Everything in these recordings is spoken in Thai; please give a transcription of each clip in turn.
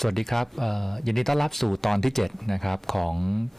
สวัสดีครับยินดีต้อนรับสู่ตอนที่ 7 นะครับของ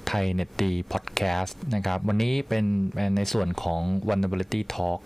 ไทยเน็ตดีพอดแคสต์นะครับ วันนี้เป็นเป็นในส่วนของ vulnerability talk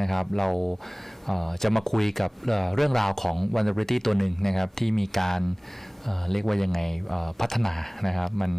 นะครับเราเจะมาคุยกับเรื่องราวของ vulnerability ตัวหนึ่งนะครับที่มีการเเรียกว่ายังไงพัฒนานะครับมัน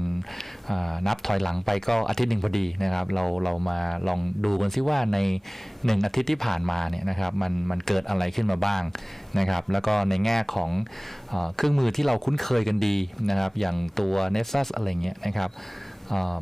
นับถอยหลังไปก็อาทิตย์หนึ่งพอดีนะครับเราเรามาลองดูกันซิว่าใน 1 อาทิตย์ที่ผ่านมาเนี่ยนะครับมันมันเกิดอะไรขึ้นมาบ้างนะครับแล้วก็ในแง่ของเอเครื่องมือที่เราคุ้นเคยกันดีนะครับอย่างตัว Nexus อะไรเงี้ยนะครับ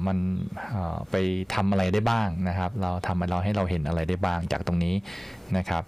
มันไปทำอะไรได้บ้างนะครับ เราทำเราให้เราเห็นอะไรได้บ้างจากตรงนี้นะครับ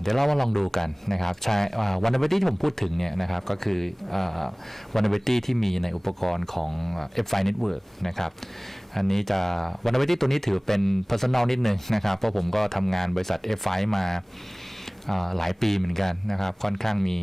เดี๋ยวเรามาลองดูกันนะครับใช่วัน n น b i l i t y ที่ผมพูดถึงเนี่ยนะครับก็คือวัน n น b i l i t y ที่มีในอุปกรณ์ของ F5 Network นะครับอันนี้จะวัน n น b i l i t y ตัวนี้ถือเป็น Personal นิดนึงนะครับ เพราะผมก็ทำงานบริษัท F5 มาอ่า หลายปีเหมือนกันนะครับ ค่อนข้างมี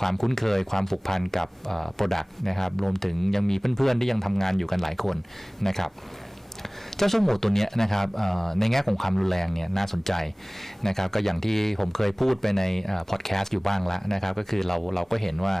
ความคุ้นเคย ความผูกพันกับโปรดักต์นะครับ รวมถึงยังมีเพื่อนๆที่ยังทำงานอยู่กันหลายคนนะครับเจ้าช่องโหว่ตัวนี้นะครับในแง่ของความรุนแรงเนี่ยน่าสนใจนะครับก็อย่างที่ผมเคยพูดไปในพอดแคสต์อยู่บ้างแล้วนะครับก็คือเราเราก็เห็นว่า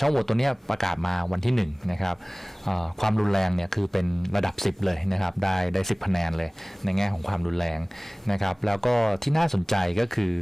ช่องโหว่ตัวนี้ประกาศมาวันที่1นะครับความรุนแรงเนี่ยคือเป็นระดับ 10 เลยนะครับได้ได้ 10คะแนนเลยในแง่ของความรุนแรงนะครับแล้วก็ที่น่าสนใจก็คือ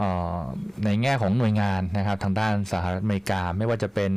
อในแง่ของหน่วยงานนะครับทางด้านสหรัฐอเมริกา ไม่ว่าจะเป็น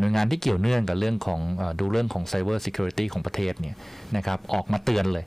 หน่วยงานที่เกี่ยวเนื่องกับเรื่องของอดูเรื่องของ Cyber Security ของประเทศเนี่ยนะครับออกมาเตือนเลย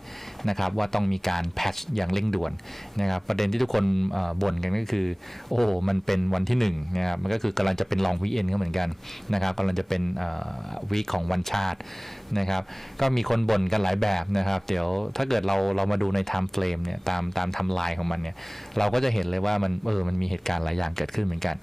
นะครับว่าต้องมีการแพทช์อย่างเร่งด่วนนะครับประเด็นที่ทุกคนบ่นกันก็คือ โอ้มันเป็นวันที่1นะครับมันก็คือกำลังจะเป็นลองวีเอ็นก็เหมือนกันนะครับกำลังจะเป็นวีของวันชาตินะครับ ก็มีคนบ่นกันหลายแบบนะครับ เดี๋ยวถ้าเกิดเราเรามาดูในไทม์เฟรมเนี่ยตามตามไทม์ไลน์ของมันเนี่ย เราก็จะเห็นเลยว่ามันเออมันมีเหตุการณ์หลายอย่างเกิดขึ้นเหมือนกัน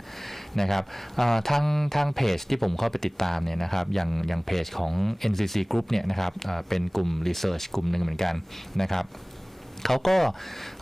นะครับทั้งทางทางเพจที่ผมเข้าไปติดตามเนี่ยนะครับ อย่างอย่างเพจของ NCC Group เนี่ยนะครับเอ่อเป็นกลุ่ม Research กลุ่มหนึ่งเหมือนกันนะครับ เขาก็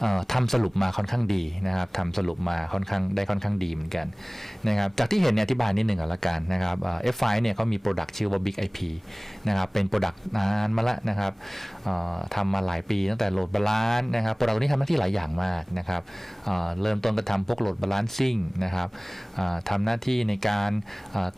เอ่อทำสรุปมาค่อนข้างดีนะครับทำสรุปมาค่อนข้างได้ค่อนข้างดีเหมือนกันนะครับจากที่เห็นเนี่ยอธิบายนิดหนึ่งก่อนละกันนะครับเอ่อ F5 เนี่ยเขามีโปรดักต์ชื่อว่า Big IP นะครับเป็นโปรดักต์นานมาละนะครับทำมาหลายปีตั้งแต่โหลดบาลานซ์นะครับโปรดักต์นี้ทำหน้าที่หลายอย่างมากนะครับเริ่มต้นก็ทำพวกโหลดบาลานซิ่งนะครับทำหน้าที่ในการ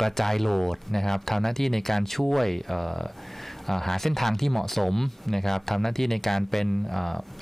กระจายโหลดนะครับทำหน้าที่ในการช่วย หาเส้นทางที่เหมาะสมนะครับทำหน้าที่ในการเป็น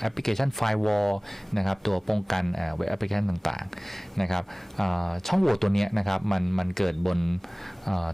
แอปพลิเคชันไฟวอลนะครับตัวป้องกันเว็บแอปพลิเคชันต่างๆนะครับช่องโหว่ตัวนี้นะครับมันมันเกิดบน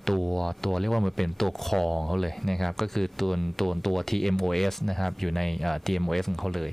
ตัวตัวเรียกว่ามันเป็นตัวคอของเขาเลยนะครับก็คือตัวตัวตัว TMOS นะครับอยู่ใน TMOS ของเขาเลย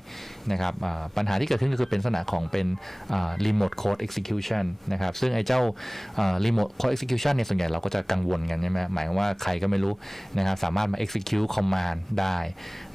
นะครับปัญหาที่เกิดขึ้นก็คือเป็นลักษณะของเป็น remote code execution นะครับซึ่งไอ้เจ้า remote code execution เนี่ยส่วนใหญ่เราก็จะกังวลกันใช่ไหมหมายความว่าใครก็ไม่รู้นะครับสามารถมา execute command ได้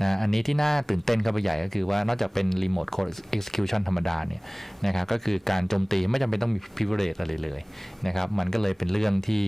นะอันนี้ที่น่าตื่นเต้นเข้าไปใหญ่ก็คือว่านอกจากเป็น remote code execution ธรรมดาเนี่ยนะครับก็คือการโจมตีไม่จำเป็นต้องมี privilege อะไรเลยนะครับมันก็เลยเป็นเรื่องที่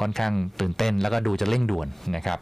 ค่อนข้างตื่นเต้นแล้วก็ดูจะเร่งด่วนนะครับ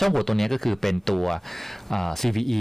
ช่องโหว่ตัวนี้ก็คือเป็นตัวอ่า CVE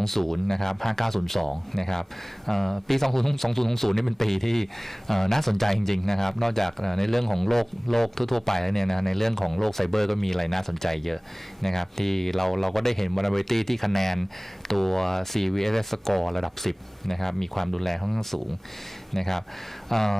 2020 นะครับ 5902 นะครับเอ่อปี 2020 นี่เป็นปีที่น่าสนใจจริงๆ นะครับ นอกจากในเรื่องของโลกโลกทั่วๆไปแล้วเนี่ยนะ ในเรื่องของโลกไซเบอร์ก็มีอะไรน่าสนใจเยอะนะครับ ที่เราเราก็ได้เห็น vulnerability ที่คะแนน ตัว CVS score ระดับ 10นะครับมีความรุนแรงค่อนข้างสูงนะครับ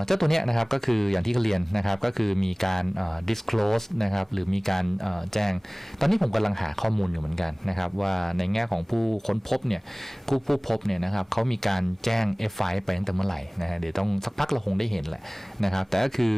เจ้าตัวเนี้ยนะครับก็คืออย่างที่เขาเรียนนะครับก็คือมีการ disclose นะครับหรือมีการแจ้ง ตอนนี้ผมกำลังหาข้อมูลอยู่เหมือนกันนะครับว่าในแง่ของผู้ค้นพบเนี่ยผู้ผู้พบเนี่ยนะครับเขามีการแจ้ง F5 ไปตั้งแต่เมื่อไหร่นะฮะเดี๋ยวต้องสักพักเราคงได้เห็นแหละนะครับแต่ก็คือ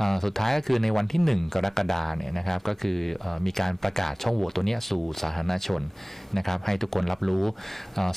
อสุดท้ายก็คือในวันที่ 1 กรกฎาเนี่ยนะครับก็คืออมีการประกาศช่องโหว่ตัวนี้สู่สาธารณชนนะครับให้ทุกคนรับรู้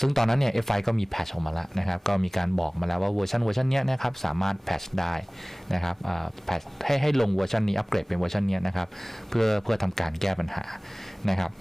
ซึ่งตอนนั้นเนี่ย F5 ก็มีแพทชออกมาแล้วนะครับ ก็มีการบอกมาแล้วว่าเวอร์ชันเวอร์ชันเนี้ยนะครับสามารถแพทชได้นะครับแพทให้ให้ลงเวอร์ชันนี้อัปเกรดเป็นเวอร์ชันเนี้ยนะครับ เพื่อเพื่อทำการแก้ปัญหานะครับ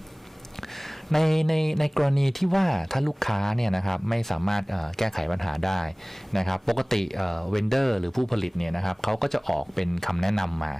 ในในในกรณีที่ว่าถ้าลูกค้าเนี่ยนะครับไม่สามารถแก้ไขปัญหาได้นะครับ ปกติเวนเดอร์หรือผู้ผลิตเนี่ยนะครับเขาก็จะออกเป็นคำแนะนำมา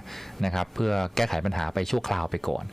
นะครับเพื่อแก้ไขปัญหาไปชั่วคราวไปก่อน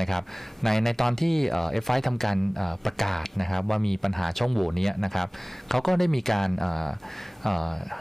นะครับในในตอนที่เอฟไอทำการประกาศนะครับว่ามีปัญหาช่องโหว่เนี้ยนะครับเขาก็ได้มีการ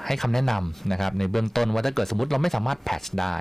ให้คำแนะนำนะครับในเบื้องต้นว่าถ้าเกิดสมมติเราไม่สามารถแพทชได้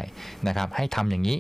นะครับให้ทำอย่างนี้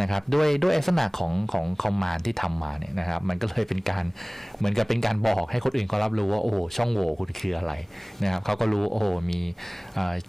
นะครับด้วยด้วยลักษณะของของคอมมานด์ที่ทำมาเนี่ยนะครับมันก็เลยเป็นการเหมือนกับเป็นการบอกให้คนอื่นเขารับรู้ว่าโอ้โหช่องโหว่คุณคืออะไรนะครับเขาก็รู้โอ้โหมี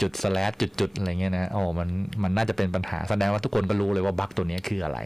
จุดสแลชจุดๆอะไรเงี้ยนะโอ้มันมันน่าจะเป็นปัญหาแสดงว่าทุกคนก็รู้เลยว่าบั๊กตัวนี้คืออะไร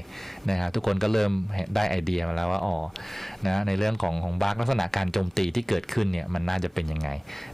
นะครับทุกคนก็เริ่มได้ไอเดียมาแล้วว่าอ๋อนะในเรื่องของของบั๊กลักษณะการโจมตีที่เกิดขึ้นเนี่ยมันน่าจะเป็นยังไง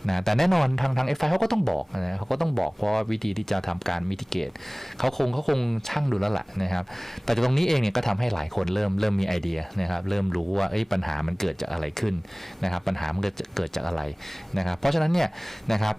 นะแต่แน่นอนทางทางเอฟไฟเขาก็ต้องบอกนะเขาก็ต้องบอกเพราะวิธีที่จะทำการมิติเกตเขาคงเขาคงช่างดูแล้วแหละนะครับ แต่ตรงนี้เองเนี่ยก็ทำให้หลายคนเริ่มเริ่มมีไอเดียนะครับ เริ่มรู้ว่าปัญหามันเกิดจากอะไรขึ้นนะครับ ปัญหามันเกิดเกิดจากอะไรนะครับ เพราะฉะนั้นเนี่ยนะครับ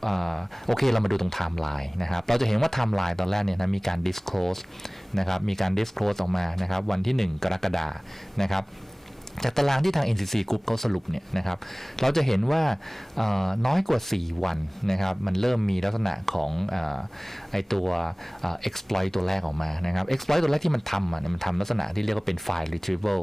โอเคเรามาดูตรงไทม์ไลน์นะครับ เราจะเห็นว่าไทม์ไลน์ตอนแรกเนี่ยนะมีการ disclose นะครับ มีการ disclose ออกมานะครับ วันที่ 1 กรกฎานะครับ จากตารางที่ทาง NCC Group เขาสรุปเนี่ยนะครับ เราจะเห็นว่าน้อยกว่า 4 วันนะครับ มันเริ่มมีลักษณะของอไอตัว exploit ตัวแรกออกมานะครับ exploit ตัวแรกที่มันทำอะมันทำลักษณะที่เรียกว่าเป็นไฟล์ retrieval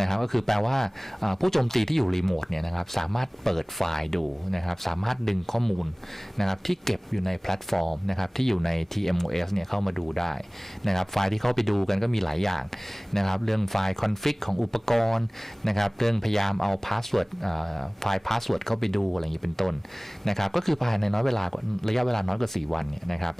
นะครับ ก็คือแปลว่าผู้โจมตีที่อยู่รีโมทเนี่ยนะครับ สามารถเปิดไฟล์ดูนะครับ สามารถดึงข้อมูลนะครับที่เก็บอยู่ในแพลตฟอร์มนะครับที่อยู่ใน TMOS เนี่ยเข้ามาดูได้นะครับ ไฟล์ที่เข้าไปดูกันก็มีหลายอย่างนะครับ เรื่องไฟล์ config ของอุปกรณ์นะครับเรื่องพยายามเอาพาสเวิร์ดไฟล์พาสเวิร์ดเข้าไปดูอะไรอย่างนี้เป็นต้นนะครับก็คือภายในน้อยเวลาระยะเวลาน้อยกว่า 4 วันเนี่ยนะครับ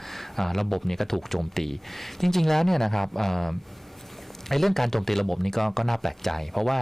ระบบนี้ก็ถูกโจมตี จริง ๆ แล้วเนี่ยนะครับ ไอ้เรื่องการโจมตีระบบนี้ก็ก็น่าแปลกใจ เพราะว่า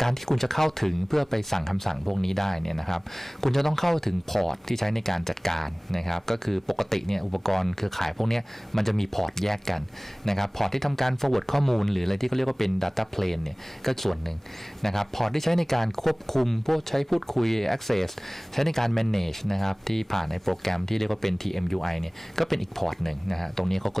การที่คุณจะเข้าถึงเพื่อไปสั่งคำสั่งพวกนี้ได้เนี่ยนะครับ คุณจะต้องเข้าถึงพอร์ตที่ใช้ในการจัดการนะครับ ก็คือปกติเนี่ยอุปกรณ์เครือข่ายพวกนี้มันจะมีพอร์ตแยกกันนะครับพอร์ตที่ทำการ forward ข้อมูล หรืออะไรที่เขาเรียกว่าเป็น data plane เนี่ยก็ส่วนหนึ่งนะครับพอร์ตที่ใช้ในการควบคุมพวกใช้พูดคุย access ใช้ในการ manage นะครับที่ผ่านในโปรแกรมที่เรียกว่าเป็น TMUI เนี่ยก็เป็นอีกพอร์ตหนึ่งนะฮะตรงนี้เขาก็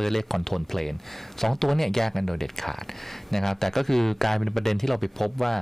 จะเรียก control plane 2 ตัวเนี่ยแยกกันโดยเด็ดขาดนะครับแต่ก็คือกลายเป็นประเด็นที่เราไปพบว่า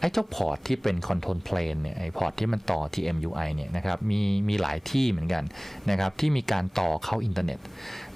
ไอ้เจ้าพอร์ตที่เป็นคอนโทรลเพลนเนี่ยไอ้พอร์ตที่มันต่อ TMUI เนี่ยนะครับมีมีหลายที่เหมือนกันนะครับที่มีการต่อเข้าอินเทอร์เน็ต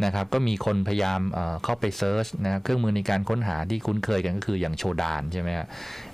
นะครับก็มีคนพยายามเข้าไปเซิร์ชนะเครื่องมือในการค้นหาที่คุ้นเคยกันก็คืออย่างโชดานใช่ไหม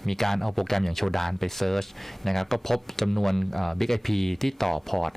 มีการเอาโปรแกรมอย่างโชดานไปเซิร์ชนะครับก็พบจำนวน Big IP ที่ต่อพอร์ต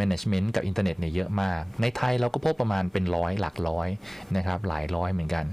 Management กับอินเทอร์เน็ตเนี่ยเยอะมาก ในไทยเราก็พบประมาณเป็นร้อยหลักร้อยนะครับหลายร้อยเหมือนกัน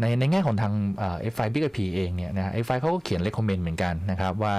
ในในแง่ของทาง F5 Big IP เองเนี่ยนะ F5 เขาก็เขียน recommend เหมือนกันนะครับว่า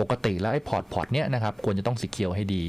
ปกติแล้วไอ้พอร์ตพอร์ตเนี้ยนะครับควรจะต้องสีเคียวให้ดี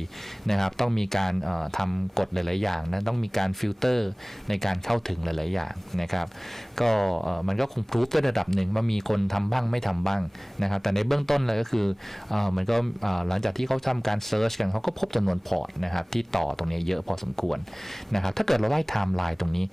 นะครับต้องมีการทำกฎหลาย ๆ อย่างนะต้องมีการฟิลเตอร์ในการเข้าถึงหลาย ๆ อย่างนะครับ ก็มันก็คงพรูฟด้วยระดับหนึ่งว่ามีคนทำบ้างไม่ทำบ้างนะครับ แต่ในเบื้องต้นเลยก็คือมันก็หลังจากที่เขาทำการเซิร์ชกันเขาก็พบจำนวนพอร์ตนะครับที่ต่อตรงนี้เยอะพอสมควรนะครับ ถ้าเกิดเราไล่ไทม์ไลน์ตรงนี้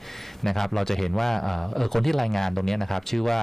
นะครับ เราจะเห็นว่าเออคนที่รายงานตรงนี้นะครับ ชื่อว่า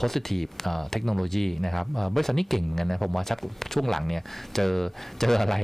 positive technology นะครับบริษัทนี้เก่งกันนะผมว่าชักช่วงหลังเนี่ยเจอเจออะไร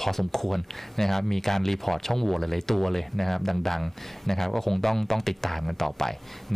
พอสมควรนะครับ มีการรีพอร์ตช่องโหว่หลาย ๆ ตัวเลยนะครับดังๆนะครับก็คงต้องต้องติดตามกันต่อไป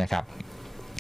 นะครับ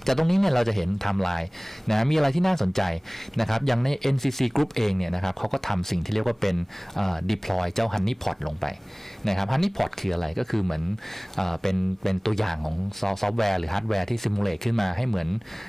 จากตรงนี้เนี่ยเราจะเห็นไทม์ไลน์นะมีอะไรที่น่าสนใจนะครับอย่างใน NCC Group เองเนี่ยนะครับเขาก็ทำสิ่งที่เรียกว่าเป็น deploy เจ้า Honeypot ลงไปนะครับ Honeypot คืออะไรก็คือเหมือนเป็นเป็นตัวอย่างของซอฟต์แวร์หรือฮาร์ดแวร์ที่ซิมูเลตขึ้นมาให้เหมือน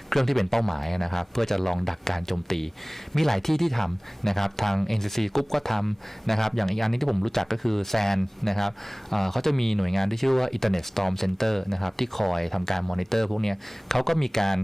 เครื่องที่เป็นเป้าหมายนะครับเพื่อจะลองดักการโจมตี มีหลายที่ที่ทำนะครับทาง NCC Group ก็ทำนะครับอย่างอีกอันนี้ที่ผมรู้จักก็คือ SAN นะครับเขาจะมีหน่วยงานที่ชื่อว่า Internet Storm Center นะครับที่คอยทำการมอนิเตอร์พวกนี้เขาก็มีมีการ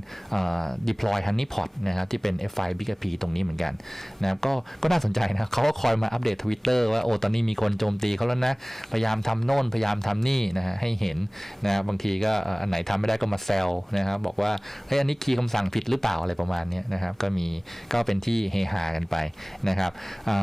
deploy honeypot นะครับที่เป็น F5 Big IP ตรงนี้เหมือนกันนะก็ก็น่าสนใจนะเขาก็คอยมาอัปเดต Twitter ว่าโอ้ตอนนี้มีคนโจมตีเขาแล้วนะ พยายามทำโน่นพยายามทำนี่นะฮะให้เห็นนะบางทีก็อันไหนทำไม่ได้ก็มาแซวนะครับบอกว่าเฮ้ยอันนี้คีย์คำสั่งผิดหรือเปล่าอะไรประมาณนี้นะครับก็มีก็เป็นที่เฮฮากันไปนะครับ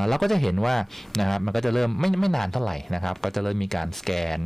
เราก็จะเห็นว่านะครับมันก็จะเริ่มไม่ไม่นานเท่าไหร่นะครับก็จะเริ่มมีการสแกน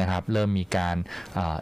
นะครับเริ่มมีการ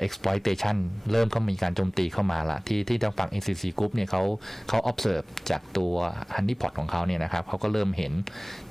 exploitation เริ่มเข้ามีการโจมตีเข้ามาละที่ที่ทางฝั่ง NCC Group เนี่ยเขาเขา observe จากตัว Honeypot ของเขาเนี่ยนะครับเขาก็เริ่มเห็น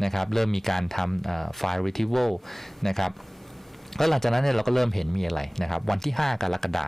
นะครับเริ่มมีการทำไฟล์ retrieval นะครับ แล้วหลังจากนั้นเนี่ยเราก็เริ่มเห็นมีอะไรนะครับ วันที่ 5กรกฎา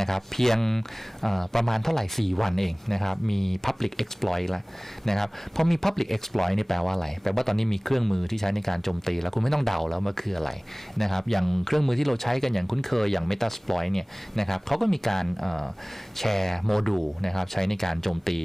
นะครับ เพียงประมาณเท่าไหร่ 4 วันเองนะครับ มี Public Exploit แล้วนะครับพอมี Public Exploit นี่แปลว่าอะไร แปลว่าตอนนี้มีเครื่องมือที่ใช้ในการโจมตี แล้วคุณไม่ต้องเดาแล้วว่าคืออะไรนะครับ อย่างเครื่องมือที่เราใช้กันอย่างคุ้นเคยอย่าง Metasploit เนี่ยนะครับเขาก็มีการแชร์โมดูลนะครับใช้ในการโจมตี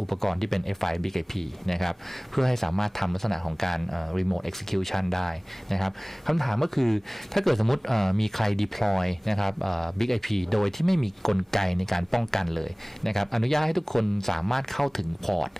อุปกรณ์ที่เป็น F5 Big IP นะครับเพื่อให้สามารถทำลักษณะของการ remote execution ได้นะครับคำถามก็คือถ้าเกิดสมมติมีใคร deploy นะครับ Big IP โดยที่ไม่มีกลไกในการป้องกันเลยนะครับอนุญาตให้ทุกคนสามารถเข้าถึงพอร์ต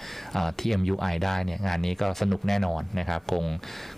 TMUI ได้เนี่ยงานนี้ก็สนุกแน่นอนนะครับคง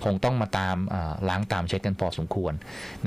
คงต้องมาตามล้างตามเช็คกันพอสมควร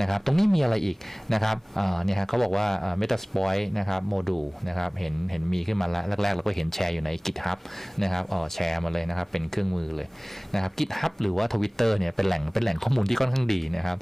นะครับตรงนี้มีอะไรอีกนะครับเนี่ยฮะเขาบอกว่า Metasploit นะครับโมดูลนะครับเห็นเห็นมีขึ้นมาแล้วแรกๆเราก็เห็นแชร์อยู่ใน GitHub นะครับอ๋อแชร์มาเลยนะครับเป็นเครื่องมือเลยนะครับ GitHub หรือว่า Twitter เนี่ยเป็นแหล่งเป็นแหล่งข้อมูลที่ค่อนข้างดีนะครับ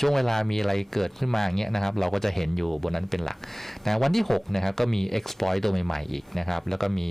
ช่วงเวลามีอะไรเกิดขึ้นมาอย่างเงี้ยนะครับเราก็จะเห็นอยู่บนนั้นเป็นหลักนะวันที่6นะครับก็มี exploit ตัวใหม่ๆอีกนะครับแล้วก็มี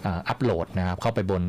อัปโหลดนะครับเข้าไปบน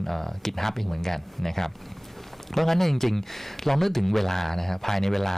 GitHub อีกเหมือนกันนะครับ เพราะงั้นเนี่ยจริงๆลองนึกถึงเวลานะครับภายในเวลา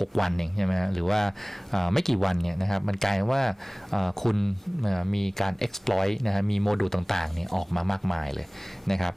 หกวันเองใช่ไหมหรือว่าไม่กี่วันเนี่ยนะครับมันกลายว่าคุณมีการ exploit นะฮะมีโมดูลต่างๆเนี่ยออกมามากมายเลยนะครับ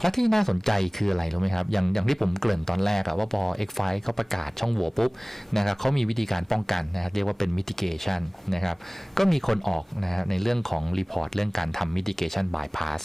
และที่น่าสนใจคืออะไรรู้ไหมครับ อย่างอย่างที่ผมเกริ่นตอนแรกอะว่าพอ x f i เขาประกาศช่องโหว่ปุ๊บนะครับเขามีวิธีการป้องกันนะครับเรียกว่าเป็น mitigation นะครับก็มีคนออกนะครับในเรื่องของ report เรื่องการทำ mitigation bypass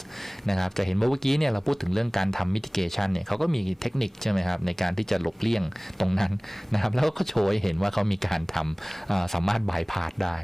นะครับจะเห็นเมื่อกี้เนี่ยเราพูดถึงเรื่องการทำ mitigation เนี่ยเขาก็มีเทคนิคใช่ไหมครับในการที่จะหลบเลี่ยงตรงนั้นนะครับแล้วก็โชว์เห็นว่าเขามีการทำสามารถบายพาสได้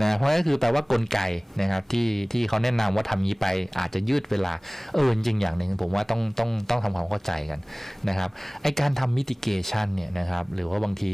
นะเพราะก็คือแปลว่ากลไกนะครับที่ที่เขาแนะนำว่าทำนี้ไปอาจจะยืดเวลาเออจริงอย่างหนึ่งผมว่าต้องต้องต้องทำความเข้าใจกันนะครับไอการทำมิติเกชันเนี่ยนะครับหรือว่าบางที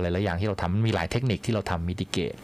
หลายๆอย่างที่เราทำมันมีหลายเทคนิคที่เราทำมิติเกต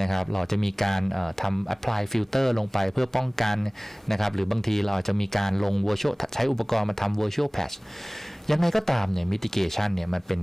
นะครับเราจะมีการทำ apply filter ลงไปเพื่อป้องกันนะครับหรือบางทีเราอาจจะมีการลง virtual ใช้อุปกรณ์มาทำ virtual patch ยังไงก็ตามเนี่ย mitigation เนี่ย มันเป็น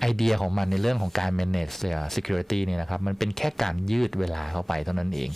ไอเดียของมันในเรื่องของการ manage security เนี่ยนะครับ มันเป็นแค่การยืดเวลาเข้าไปเท่านั้นเอง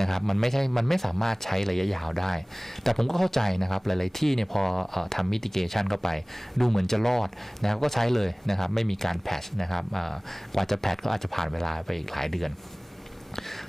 นะครับ มันไม่ใช่ มันไม่สามารถใช้ระยะยาวได้ แต่ผมก็เข้าใจนะครับ หลาย ๆ ที่เนี่ยพอทำ mitigation เข้าไป ดูเหมือนจะรอดนะครับ ก็ใช้เลยนะครับ ไม่มีการแพชนะครับ กว่าจะแพชก็อาจจะผ่านเวลาไปอีกหลายเดือน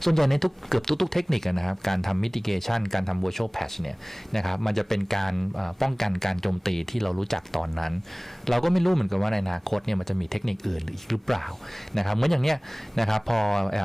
ส่วนใหญ่ในทุกเกือบทุกๆ เทคนิคนะครับ การทำ mitigation การทำ virtual patch เนี่ยนะครับมันจะเป็นการป้องกันการโจมตีที่เรารู้จักตอนนั้น เราก็ไม่รู้เหมือนกันว่าในอนาคตเนี่ยมันจะมีเทคนิคอื่นอีกหรือเปล่านะครับเหมือนอย่างเนี้ยนะครับพอ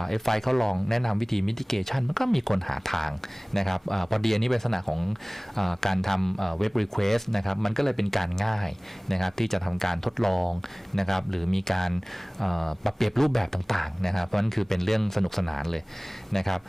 เอฟไฟเขาลองแนะนำวิธี mitigation มันก็มีคนหาทางนะครับอพอดีอันนี้เป็นลักษณะของอการทำเว็บ request นะครับมันก็เลยเป็นการง่ายนะครับที่จะทำการทดลองนะครับหรือมีการปรับเปลี่ยนรูปแบบต่างๆนะครับเพราะนั้นคือเป็นเรื่องสนุกสนานเลยนะครับ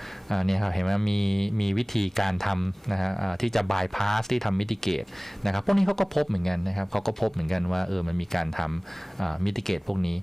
เนี่ยครับเห็นไหมมีมีวิธีการทำนะฮะที่จะบายพาสที่ทำมิติเกตนะครับพวกนี้เขาก็พบเหมือนกันนะครับเขาก็พบเหมือนกันว่าเออมันมีการทำมิติเกตพวกนี้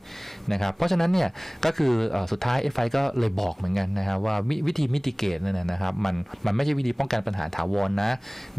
นะครับเพราะฉะนั้นเนี่ยก็คือสุดท้ายไอไฟก็เลยบอกเหมือนกันนะครับว่าวิธีมิติเกตนั่นนะครับมันมันไม่ใช่วิธีป้องกันปัญหาถาวรนนะ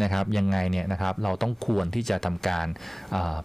นะครับยังไงเนี่ยนะครับเราต้องควรที่จะทำการ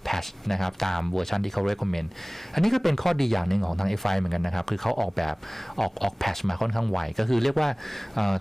แพชนะครับตามเวอร์ชันที่เขา recommend อันนี้ก็เป็นข้อดีอย่างหนึ่งของทางไอไฟเหมือนกันนะครับคือเขาออกแบบออกออกแพชมาค่อนข้างไวก็คือเรียกว่า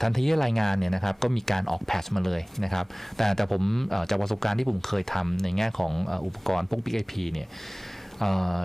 ทันที่รายงานเนี่ยนะครับก็มีการออกแพทช์มาเลยนะครับแต่แต่ผมจากประสบการณ์ที่ผมเคยทำในแง่ของอุปกรณ์พวก Big IP เนี่ย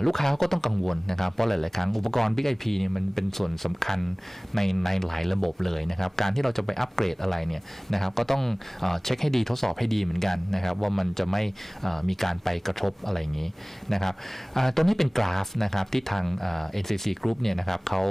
ลูกค้าก็ต้องกังวลนะครับ เพราะหลาย ๆ ครั้งอุปกรณ์ Big IP เนี่ยมันเป็นส่วนสำคัญในในหลายระบบเลยนะครับ การที่เราจะไปอัปเกรดอะไรเนี่ยนะครับก็ต้องเช็คให้ดีทดสอบให้ดีเหมือนกันนะครับ ว่ามันจะไม่มีการไปกระทบอะไรอย่างนี้นะครับตัวนี้เป็นกราฟนะครับที่ทาง NCC Group เนี่ยนะครับเขา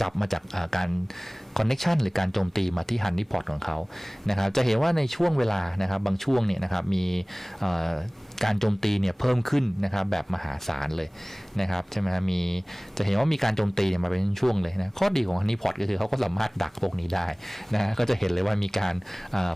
จับมาจากการคอนเน็ชันหรือการโจมตีมาที่ฮันนี่พอร์ตของเขานะครับจะเห็นว่าในช่วงเวลานะครับบางช่วงเนี่ยนะครับมีการโจมตีเนี่ยเพิ่มขึ้นนะครับแบบมหาศาลเลยนะครับใช่ไหมมีจะเห็นว่ามีการโจมตีเนี่ยมาเป็นช่วงเลยนะข้อดีของฮันนี่พอร์ตก็คือเขาก็สามารถดักพวกนี้ได้นะก็จะเห็นเลยว่ามีการ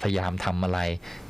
พยายามทำอะไร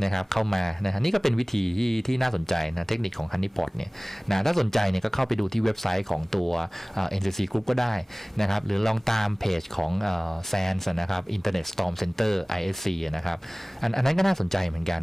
นะครับเข้ามานะนี่ก็เป็นวิธีที่ที่น่าสนใจนะเทคนิคของฮันนี่พอร์ตเนี่ยนะถ้าสนใจเนี่ยก็เข้าไปดูที่เว็บไซต์ของตัว NCC Group ก็ได้นะครับหรือลองตามเพจของแซนส์นะครับ Internet Storm Center ISC นะครับอันอันนั้นก็น่าสนใจเหมือนกัน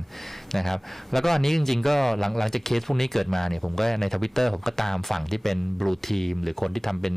นะครับแล้วก็อันนี้จริงๆก็หลังหลังจากเคสพวกนี้เกิดมาเนี่ยผมก็ในทวิตเตอร์ผมก็ตามฝั่งที่เป็นเป็นบลูทีมหรือคนที่ทำเป็น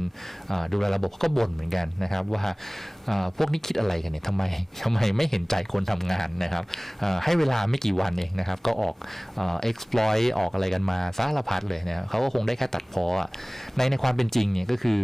ดูแลระบบก็บ่นเหมือนกันนะครับว่าพวกนี้คิดอะไรกันเนี่ยทำไมทำไมไม่เห็นใจคนทำงานนะครับให้เวลาไม่กี่วันเองนะครับ ก็ออก exploit ออกอะไรกันมาสารพัดเลยนะเขาก็คงได้แค่ตัดพอในในความเป็นจริงเนี่ยก็คือ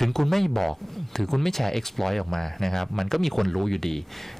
ถึงคุณไม่บอกถือคุณไม่แชร์ exploit ออกมานะครับ มันก็มีคนรู้อยู่ดี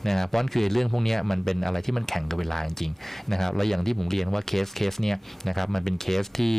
นะครับเพราะนั่นคือเรื่องพวกนี้มันเป็นอะไรที่มันแข่งกับเวลาจริงๆนะครับ แล้วอย่างที่ผมเรียนว่าเคสเคสเนี่ยนะครับ มันเป็นเคสที่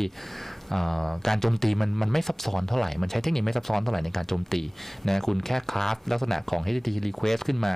การโจมตีมันมันไม่ซับซ้อนเท่าไหร่ มันใช้เทคนิคไม่ซับซ้อนเท่าไหร่ในการโจมตีนะคุณแค่คราฟลักษณะของ HTTP request ขึ้นมา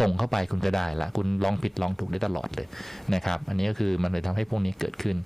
ส่งเข้าไปคุณก็ได้ละ คุณลองผิดลองถูกได้ตลอดเลยนะครับ อันนี้ก็คือมันเลยทำให้พวกนี้เกิดขึ้น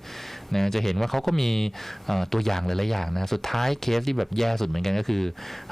นะจะเห็นว่าเขาก็มีตัวอย่างหลายๆอย่างนะสุดท้ายเคสที่แบบแย่สุดเหมือนกันก็คือ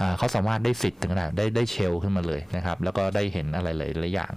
อเขาสามารถได้สิทธิ์ถึงขนาดได้ได้เชลขึ้นมาเลยนะครับ แล้วก็ได้เห็นอะไรหลายๆอย่าง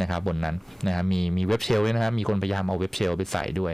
นะครับบนนั้นนะครับมีมีเว็บเชลด้วยนะครับมีคนพยายามเอาเว็บเชลไปใส่ด้วย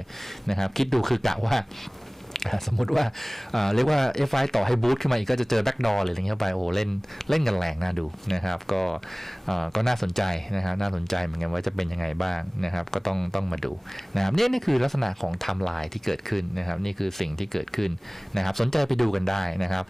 นะครับ คิดดูคือกะว่า สมมุติว่าเรียกว่า F5 ต่อให้บูตขึ้นมาอีกก็จะเจอแบ็กดอร์หรือะไรเงี้ยไปโอ้เล่นเล่นกันแรงน่าดูนะครับ ก็ก็น่าสนใจนะครับน่าสนใจเหมือนกันว่าจะเป็นยังไงบ้างนะครับ ก็ต้องต้องมาดูนะครับนี่นี่คือลักษณะของไทม์ไลน์ที่เกิดขึ้นนะครับ นี่คือสิ่งที่เกิดขึ้นนะครับ สนใจไปดูกันได้นะครับ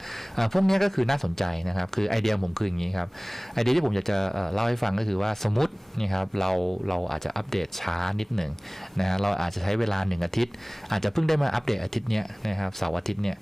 พวกนี้ก็คือน่าสนใจนะครับ คือไอเดียผมคืออย่างนี้ครับไอเดียที่ผมอยากจะเล่าให้ฟังก็คือว่าสมมตินี่ครับเราเราอาจจะอัปเดตช้านิดหนึ่งนะฮะเราอาจจะใช้เวลาหนึ่งอาทิตย์ อาจจะเพิ่งได้มาอัปเดตอาทิตย์เนี้ยนะครับเสาร์อาทิตย์เนี่ย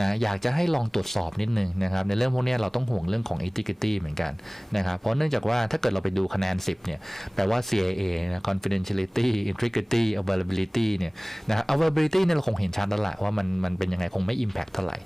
นะอยากจะให้ลองตรวจสอบนิดนึงนะครับในเรื่องพวกนี้เราต้องห่วงเรื่องของ integrity เหมือนกันนะครับเพราะเนื่องจากว่าถ้าเกิดเราไปดูคะแนน 10เนี่ยแปลว่า CIA นะ confidentiality integrity availability เนี่ยนะ availability เนี่ยเราคงเห็นชัดแล้วละว่ามันมันเป็นยังไงคงไม่ impact เท่าไหร่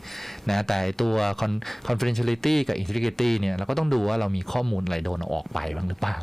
นะแต่ตัว confidentiality กับ integrity เนี่ยเราก็ต้องดูว่าเรามีข้อมูลอะไรโดนเอาออกไปบ้างหรือเปล่า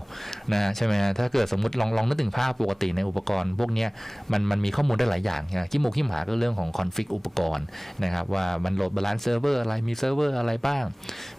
นะใช่ไหมถ้าเกิดสมมติลองลองนึกถึงภาพปกติในอุปกรณ์พวกนี้มันมันมีข้อมูลได้หลายอย่างนะขี้หมูกขี้หมาก็เรื่องของคอุปกรณ์นะครับว่ามันโหลดบาลานซ์เซิร์ฟเวอร์อะไรมีเซิร์ฟเวอร์อะไรบ้าง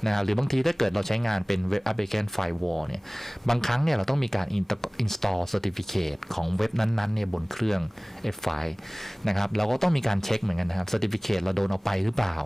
นะครับหรือบางทีถ้าเกิดเราใช้งานเป็นเว็บแอปพลิเคชันไฟวอลเนี่ยบางครั้งเนี่ยเราต้องมีการ install certificate ของเว็บนั้นๆเนี่ยบนเครื่อง F5 นะครับเราก็ต้องมีการเช็คเหมือนกันนะครับ certificate เราโดนเอาไปหรือเปล่า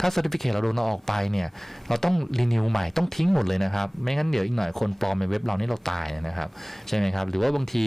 ถ้า certificate เราโดนเอาออกไปเนี่ยเราต้อง renew ใหม่ต้องทิ้งหมดเลยนะครับ ไม่งั้นเดี๋ยวอีกหน่อยคนปลอมในเว็บเรานี่เราตายนะครับใช่ไหมครับหรือว่าบางที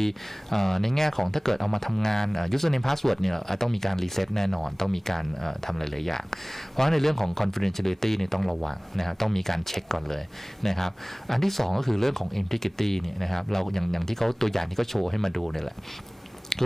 ในแง่ของถ้าเกิดเอามาทำงานเอ่อ username password เนี่ยอาจต้องมีการ reset แน่นอนต้องมีการทำหลาย ๆ อย่าง เพราะในเรื่องของ confidentiality นี่ต้องระวังนะครับต้องมีการเช็คก่อนเลยนะครับ อันที่สองก็คือเรื่องของ integrity เนี่ยนะครับเราอย่างอย่างที่เขาตัวอย่างที่เขาโชว์ให้มาดูเนี่ยแหละ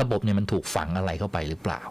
ระบบเนี่ยมันถูกฝังอะไรเข้าไปหรือเปล่า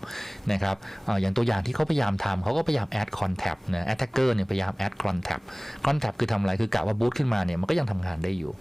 นะครับออย่างตัวอย่างที่เขาพยายามทำเขาก็พยายาม add contab นะ attacker เนี่ยพยายาม add contab contab คือทำอะไรคือกะว่าบูตขึ้นมาเนี่ยมันก็ยังทำงานได้อยู่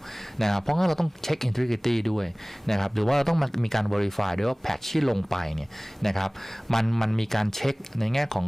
นะครับเพราะงั้นเราต้องเช็ค integrity ด้วยนะครับหรือว่าเราต้องมีการ verify ด้วยว่า patch ที่ลงไปเนี่ยนะครับมันมันมีการเช็คในแง่ของ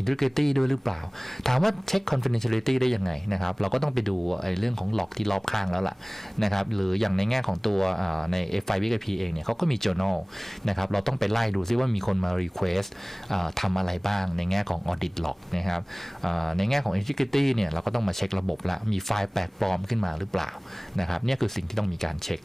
integrity ด้วยหรือเปล่า ถามว่าเช็ค confidentiality ได้ยังไงนะครับเราก็ต้องไปดูไอ้เรื่องของหลอกที่รอบข้างแล้วล่ะนะครับหรืออย่างในแง่ของตัวใน F5 VIP เองเนี่ยเขาก็มี journal นะครับเราต้องไปไล่ดูซิว่ามีคนมา request ทำอะไรบ้างในแง่ของ audit log นะครับในแง่ของ integrity เนี่ยเราก็ต้องมาเช็คระบบละมีไฟล์แปลกปลอมขึ้นมาหรือเปล่านะครับเนี่ยคือสิ่งที่ต้องมีการเช็ค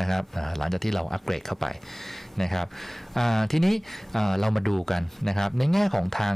นะครับหลังจากที่เราอัปเกรดเข้าไปนะครับทีนี้เรามาดูกันนะครับในแง่ของทาง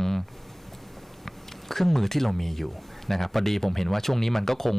เครื่องมือที่เรามีอยู่ นะครับพอดีผมเห็นว่าช่วงนี้มันก็คง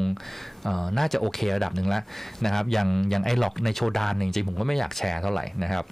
น่าจะโอเคระดับหนึ่งแล้วนะครับอย่างอย่างไอหลอกในโชดานเนี่ยจริงๆผมก็ไม่อยากแชร์เท่าไหร่นะครับ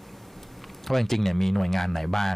ว่าจริงๆเนี่ยมีหน่วยงานไหนบ้าง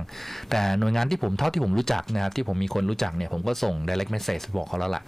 แต่หน่วยงานที่ผมเท่าที่ผมรู้จักนะครับที่ผมมีคนรู้จักเนี่ยผมก็ส่ง direct message บอกเขาแล้วล่ะ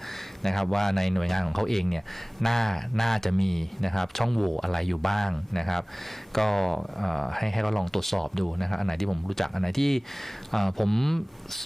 นะครับว่าในหน่วยงานของเขาเองเนี่ยน่าน่าจะมีนะครับช่องโหว่อะไรอยู่บ้างนะครับ ก็ให้ให้เขาลองตรวจสอบดูนะครับอันไหนที่ผมรู้จักอันไหนที่ผม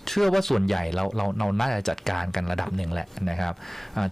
เชื่อว่าส่วนใหญ่เราเราเราน่าจะจัดการกันระดับหนึ่งแหละนะครับ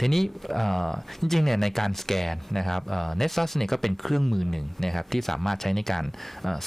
ทีนี้จริงๆเนี่ยในการสแกนนะครับเอ่อ Nexus เนี่ยก็เป็นเครื่องมือหนึ่งนะครับที่สามารถใช้ในการ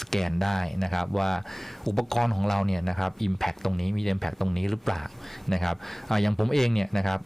สแกนได้นะครับว่าอุปกรณ์ของเราเนี่ยนะครับอิมแพกตรงนี้มีอิมแพกตรงนี้หรือเปล่านะครับออย่างผมเองเนี่ยนะครับ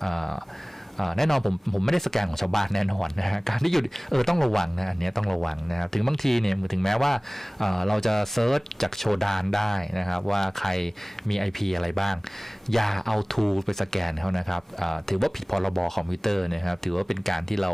แน่นอนผมผมไม่ได้สแกนของชาวบ้านแน่นอนนะฮะการที่อยู่เออต้องระวังนะอันนี้ต้องระวังนะครับถึงบางทีเนี่ยถึงแม้ว่าเเราจะเซิร์ชจากโชดานได้นะครับว่าใครมี IP อะไรบ้าง อย่าเอาทูไปสแกนเขานะครับถือว่าผิดพรบคอมพิวเตอร์นะครับถือว่าเป็นการที่เรา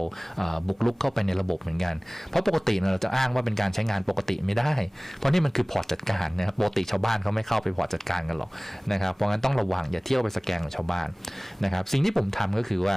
บุกรุกเข้าไปในระบบเหมือนกัน เพราะปกติเราจะอ้างว่าเป็นการใช้งานปกติไม่ได้ เพราะนี่มันคือพอร์ตจัดการนะครับปกติชาวบ้านเขาไม่เข้าไปพอร์ตจัดการกันหรอกนะครับเพราะงั้นต้องระวังอย่าเที่ยวไปสแกนของชาวบ้านนะครับสิ่งที่ผมทำก็คือว่า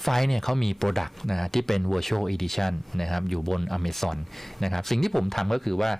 F5 เนี่ยเขามี Product นะฮะที่เป็น Virtual Edition นะครับอยู่บน Amazon นะครับสิ่งที่ผมทำก็คือว่า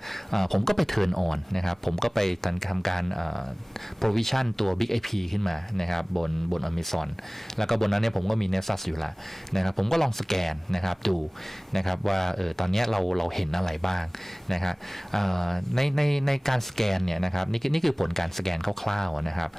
ผมก็ไป turn on นะครับผมก็ไปทำการ provision ตัว Big IP ขึ้นมานะครับบนบน Amazon แล้วก็บนนั้นเนี่ยผมก็มี Nexus อยู่ล้วนะครับผมก็ลองสแกนนะครับดูนะครับว่าเออตอนนี้เราเราเห็นอะไรบ้างนะครับในในในการสแกนเนี่ยนะครับนี่นี่คือผลการสแกนคร่าวๆนะครับ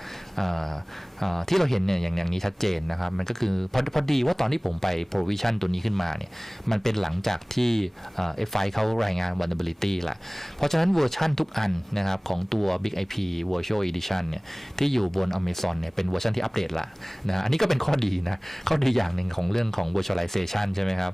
ที่เราเห็นเนี่ยอย่างอย่างนี้ชัดเจนนะครับ มันก็คือพอพอดีว่าตอนที่ผมไป provision ตัวนี้ขึ้นมาเนี่ยมันเป็นหลังจากที่เอ่อ F5 เขารายงาน vulnerability ละเพราะฉะนั้นเวอร์ชันทุกอันนะครับของตัว Big IP Virtual Edition เนี่ยที่อยู่บน Amazon เนี่ยเป็นเวอร์ชันที่อัปเดตละนะอันนี้ก็เป็นข้อดีนะ ข้อดีอย่างหนึ่งของเรื่องของ virtualization ใช่ไหมครับ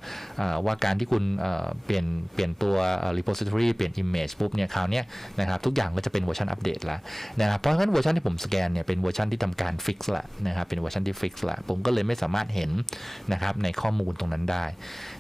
ว่าการที่คุณเปลี่ยนเปลี่ยนตัว repository เปลี่ยน image ปุ๊บเนี่ยคราวนี้นะครับทุกอย่างก็จะเป็นเวอร์ชันอัปเดตละนะครับเพราะฉะนั้นเวอร์ชันที่ผมสแกนเนี่ยเป็นเวอร์ชันที่ทำการ fix ละนะครับเป็นเวอร์ชันที่ fix ละผมก็เลยไม่สามารถเห็นนะครับในข้อมูลตรงนั้นได้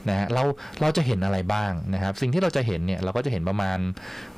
นะฮะเราเราจะเห็นอะไรบ้างนะครับ สิ่งที่เราจะเห็นเนี่ยเราก็จะเห็นประมาณ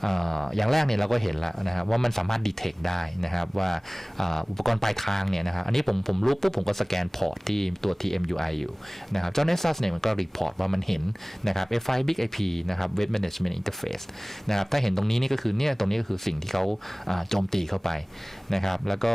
ออย่างแรกเนี่ยเราก็เห็นแล้วนะครับว่ามันสามารถ detect ได้นะครับว่าอุปกรณ์ปลายทางเนี่ยนะครับอันนี้ผมผมรู้ปุ๊บผมก็สแกนพอร์ตที่ตัว TMUI อยู่นะครับเจ้า Nexus เนี่ยมันก็รีพอร์ตว่ามันเห็นนะครับ F5 Big IP นะครับ Web Management Interface นะครับถ้าเห็นตรงนี้นี่ก็คือเนี่ยตรงนี้ก็คือสิ่งที่เขาโจมตีเข้าไปนะครับแล้วก็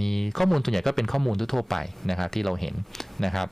มีข้อมูลส่วนใหญ่ก็เป็นข้อมูลทั่วไปนะครับที่เราเห็นนะครับ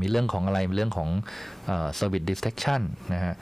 มีเรื่องของอะไรเรื่องของเอ่อ service detection นะฮะ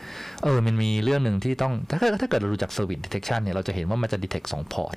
เออมันมีเรื่องหนึ่งที่ต้องถ้าเกิดถ้าเกิดเรารู้จัก service detection เนี่ยเราจะเห็นว่ามันจะ detect 2พอร์ต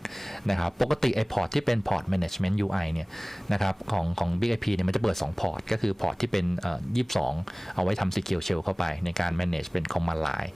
นะครับปกติไอ้พอร์ตที่เป็นพอร์ต management UI เนี่ยนะครับของของ Big IP เนี่ยมันจะเปิด2พอร์ตก็คือพอร์ตที่เป็นเอ่อ22เอาไว้ทำ secure shell เข้าไปในการ manage เป็น command line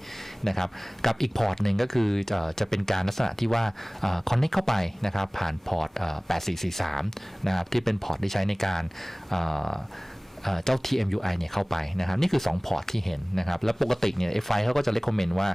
นะครับกับอีกพอร์ตหนึ่งก็คือจะจะเป็นการลักษณะที่ว่าเอ่อ connect เข้าไปนะครับผ่านพอร์ตเอ่อ8443นะครับที่เป็นพอร์ตที่ใช้ในการ เจ้า TMUI เนี่ยเข้าไปนะครับนี่คือ 2 พอร์ตที่เห็นนะครับแล้วปกติเนี่ย F5 เขาก็จะ recommend ว่า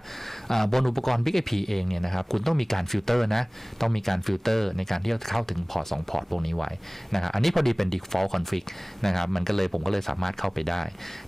บนอุปกรณ์ Big IP เองเนี่ยนะครับคุณต้องมีการฟิลเตอร์นะต้องมีการฟิลเตอร์ในการที่จะเข้าถึงพอร์ต2พอร์ตพวกนี้ไว้นะครับอันนี้พอดีเป็น default config นะครับมันก็เลยผมก็เลยสามารถเข้าไปได้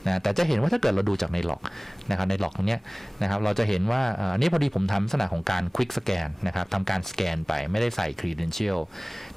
นะแต่จะเห็นว่าถ้าเกิดเราดูจากในล็อกนะครับในล็อกตรงเนี้ยนะครับเราจะเห็นว่าอันนี้พอดีผมทำลักษณะของการ quick scan นะครับทำการสแกนไปไม่ได้ใส่ credential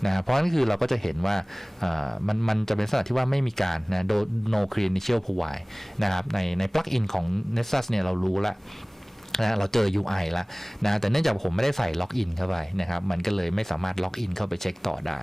นะเพราะนั่นคือเราก็จะเห็นว่าอ่ามันมันจะเป็นลักษณะที่ว่าไม่มีการนะ no credential provide นะครับในใน plugin ของ Nexus เนี่ยเรารู้ละนะเราเจอ UI แล้วนะแต่เนื่องจากผมไม่ได้ใส่ล็อกอินเข้าไปนะครับมันก็เลยไม่สามารถล็อกอินเข้าไปเช็คต่อได้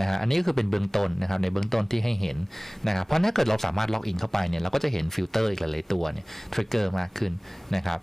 นะฮะอันนี้ก็คือเป็นเบื้องต้นนะครับในเบื้องต้นที่ให้เห็นนะครับเพราะถ้าเกิดเราสามารถล็อกอินเข้าไปเนี่ยเราก็จะเห็นฟิลเตอร์อีกหลายๆตัวเนี่ยทริกเกอร์มากขึ้นนะครับ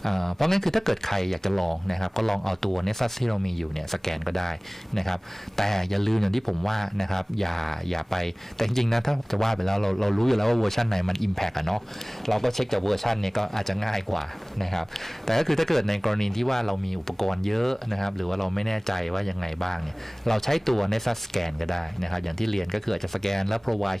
เพราะงั้นคือถ้าเกิดใครอยากจะลองนะครับ ก็ลองเอาตัว Nexus ที่เรามีอยู่เนี่ยสแกนก็ได้นะครับ แต่อย่าลืมอย่างที่ผมว่านะครับ อย่าอย่าไปแต่จริงๆนะถ้าจะว่าไปแล้วเราเรารู้อยู่แล้วว่าเวอร์ชันไหนมัน Impact อะเนาะเราก็เช็คจากเวอร์ชันเนี่ยก็อาจจะง่ายกว่านะครับ แต่ก็คือถ้าเกิดในกรณีที่ว่าเรามีอุปกรณ์เยอะนะครับ หรือว่าเราไม่แน่ใจว่ายังไงบ้างเนี่ยเราใช้ตัว Nexus Scan ก็ได้นะครับ อย่างที่เรียนก็คืออาจจะสแกนแล้ว provide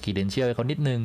credential ให้เขานิดนึง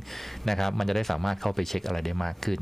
นะครับมันจะได้สามารถเข้าไปเช็คอะไรได้มากขึ้น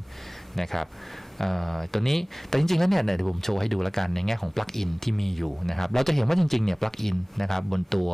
นะครับ ตัวนี้แต่จริงๆแล้วเนี่ยเดี๋ยวผมโชว์ให้ดูแล้วกันในแง่ของ plugin ที่มีอยู่นะครับเราจะเห็นว่าจริงๆเนี่ย plugin นนะครับบนตัว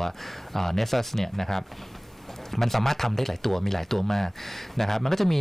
เอ่อ Nexus เนี่ยนะครับมันสามารถทำได้หลายตัวมีหลายตัวมากนะครับ มันก็จะมี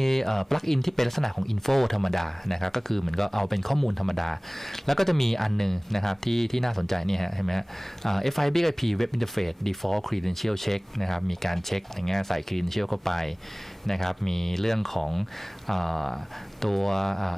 ปลั๊กอินที่เป็นลักษณะของอินโฟธรรมดานะครับ ก็คือเหมือนก็เอาเป็นข้อมูลธรรมดา แล้วก็จะมีอันหนึ่งนะครับที่ที่น่าสนใจนี่ฮะเห็นไหมฮะ F5 Big IP Web Interface Default Credential Check นะครับ มีการเช็คอย่างเงี้ยใส่ credential เข้าไป นะครับมีเรื่องของอตัว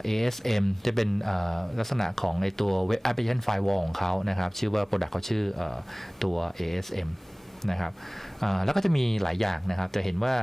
ASM จะเป็นลักษณะของในตัว Web Application Firewall ของเขานะครับชื่อว่า Product เขาชื่ออตัว ASM นะครับแล้วก็จะมีหลายอย่างนะครับ จะเห็นว่า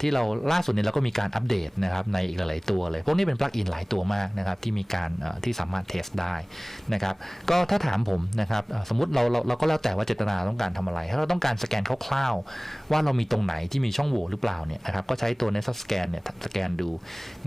ที่เราล่าสุดเนี่ยเราก็มีการอัปเดตนะครับในอีกหลาย ๆ ตัวเลย พวกนี้เป็นปลั๊กอินหลายตัวมากนะครับที่มีการที่สามารถเทสได้นะครับ ก็ถ้าถามผมนะครับสมมติเราเราเราก็แล้วแต่ว่าเจตนาต้องการทำอะไร ถ้าเราต้องการสแกนคร่าวๆ ว่าเรามีตรงไหนที่มีช่องโหว่หรือเปล่าเนี่ยนะครับก็ใช้ตัว Nexus Scan เนี่ยสแกนดู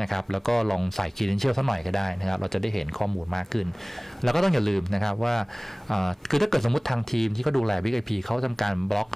นะครับแล้วก็ลองใส่ credential สักหน่อยก็ได้นะครับ เราจะได้เห็นข้อมูลมากขึ้น แล้วก็ต้องอย่าลืมนะครับว่าคือถ้าเกิดสมมติทางทีมที่เขาดูแล Big IP เขาทำการบล็อก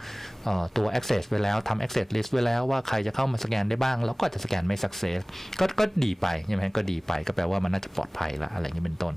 เตัว access ไว้แล้วทำ access list ไว้แล้วว่าใครจะเข้ามาสแกนได้บ้าง แล้วก็จจะสแกนไม่ success ก็ก็ดีไปใช่ไหมก็ดีไปก็แปลว่ามันน่าจะปลอดภัยละอะไรอย่างนี้เป็นต้น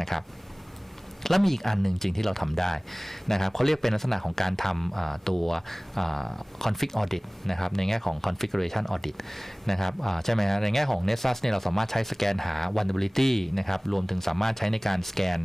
นะครับ แล้วมีอีกอันหนึ่งจริงที่เราทำได้นะครับเขาเรียกเป็นลักษณะของการทำอ่าตัวอ่า config audit นะครับในแง่ของ configuration audit นะครับใช่ไหมฮะในแง่ของ Nexus เนี่ยเราสามารถใช้สแกนหา vulnerability นะครับรวมถึงสามารถใช้ในการสแกน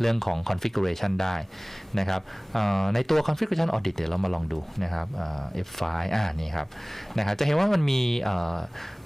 เรื่องของ configuration ได้นะครับในตัว configuration audit เดี๋ยวเรามาลองดูนะครับอ่า F5 อ่านี่ครับนะครับจะเห็นว่ามันมี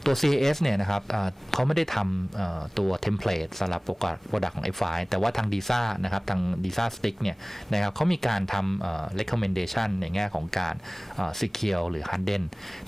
ตัว CAS เนี่ยนะครับเขาไม่ได้ทำตัวเทมเพลตสำหรับโปรดักต์ของ F5 แต่ว่าทางดีซ่านะครับทางดีซ่าสติ๊กเนี่ยนะครับเขามีการทำเอ่อ recommendation ในแง่ของการเอ่อ secure หรือ harden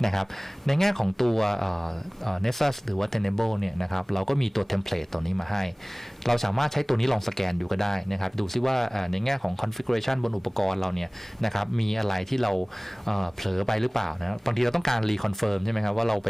นะครับในแง่ของตัวเอ่อเอ่อ Nexus หรือว่า Tenable เนี่ยนะครับเราก็มีตัวเทมเพลตตัวนี้มาให้เราสามารถใช้ตัวนี้ลองสแกนดูก็ได้นะครับ ดูซิว่าในแง่ของ configuration บนอุปกรณ์เราเนี่ยนะครับมีอะไรที่เราเผลอไปหรือเปล่านะบางทีเราต้องการ reconfirm ใช่ไหมครับว่าเราไป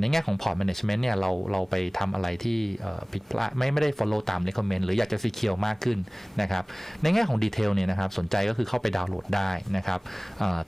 ในแง่ของ port management เนี่ยเราเราไปทำอะไรที่ผิดพลาดไม่ไม่ได้ follow ตาม recommend หรืออยากจะ secure มากขึ้นนะครับ ในแง่ของดีเทลเนี่ยนะครับสนใจก็คือเข้าไปดาวน์โหลดได้นะครับ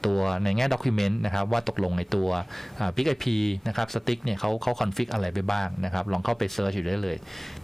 ตัวในแง่ document นะครับว่าตกลงในตัวเอ่อ Big IP นะครับสติ๊กเนี่ยเขาเขาคอนฟิกอะไรไปบ้างนะครับลองเข้าไปเซิร์ชอยู่ได้เลย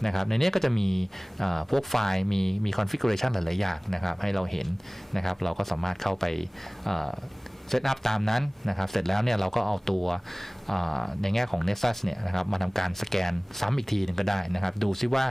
นะครับในนี้ก็จะมีพวกไฟล์มีมี configuration หลาย ๆ อย่างนะครับให้เราเห็นนะครับเราก็สามารถเข้าไปเซตอัพตามนั้นนะครับ เสร็จแล้วเนี่ยเราก็เอาตัวในแง่ของ Nexus เนี่ยนะครับมาทำการสแกนซ้ำอีกทีหนึงก็ได้นะครับ ดูซิว่า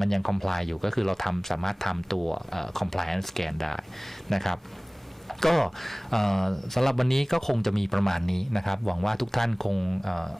มันยัง comply อยู่ก็คือเราทำสามารถทำตัวเอ่อ compliance scan ได้นะครับ ก็สำหรับวันนี้ก็คงจะมีประมาณนี้นะครับ หวังว่าทุกท่านคง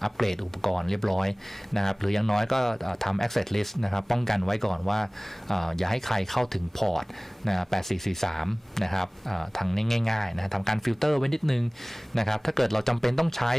อัปเกรดอุปกรณ์เรียบร้อยนะครับ หรืออย่างน้อยก็ทำ access list นะครับป้องกันไว้ก่อนว่าอย่าให้ใครเข้าถึงพอร์ตนะ8443 นะครับทางง่ายๆนะทำการฟิลเตอร์ไว้นิดนึงนะครับ ถ้าเกิดเราจำเป็นต้องใช้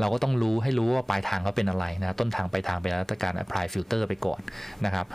เราก็ต้องรู้ให้รู้ว่าปลายทางเขาเป็นอะไรนะต้นทางปลายทางเป็นอะไรการ apply filter ไปก่อนนะครับ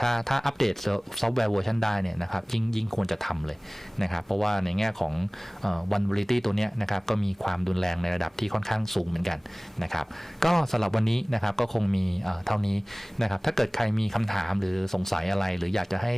ถ้าถ้าอัปเดตซอฟต์แวร์เวอร์ชันได้เนี่ยนะครับยิ่งยิ่งควรจะทำเลยนะครับ เพราะว่าในแง่ของเอ่อ vulnerability ตัวนี้นะครับก็มีความดุนแรงในระดับที่ค่อนข้างสูงเหมือนกันนะครับก็สำหรับวันนี้นะครับก็คงมีเท่านี้นะครับถ้าเกิดใครมีคำถามหรือสงสัยอะไร หรืออยากจะให้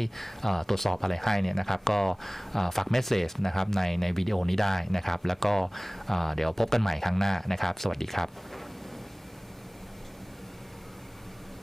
ตรวจสอบอะไรให้เนี่ยนะครับก็ฝากเมสเซจนะครับในในวิดีโอนี้ได้นะครับแล้วก็เดี๋ยวพบกันใหม่ครั้งหน้านะครับ สวัสดีครับ